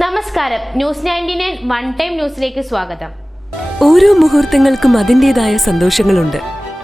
നമസ്കാരം. News ninety nine one time ന്യൂസിലേക്ക് സ്വാഗതം. ഓരോ മുഹൂർത്തങ്ങൾക്കും അതിന്റെതായ സന്തോഷങ്ങളുണ്ട്.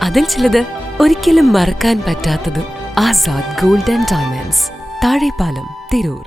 അതിൽ ചിലത് ഒരിക്കലും മറക്കാൻ പറ്റാത്തതും Azad golden diamonds Thazhepalam Tirur.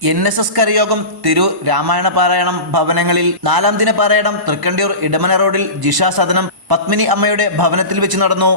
N S S Karayogam Tirur Ramayana പാരായണം ഭവനങ്ങളിൽ നാലാം ദിന പാരായണം തൃക്കണ്ടിയൂർ ഇടമന റോഡിൽ ജിഷ സദനം പത്മിനി അമ്മയുടെ ഭവനത്തിൽ വെച്ച് നടന്നു.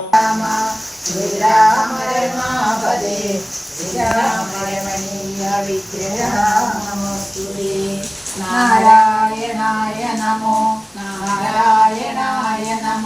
നാരായണായ നമോ നാരായണായ നമ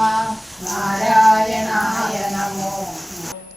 നാരായണായ നമോ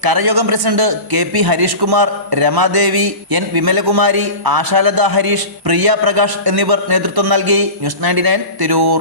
Karayogam president K P Harish Kumar Ramadevi N Vimalakumari Ashalatha Harish Priya Prakash എന്നിവർ നേതൃത്വം നൽകി ന്യൂസ് നയന്റി നയൻ തിരൂർ.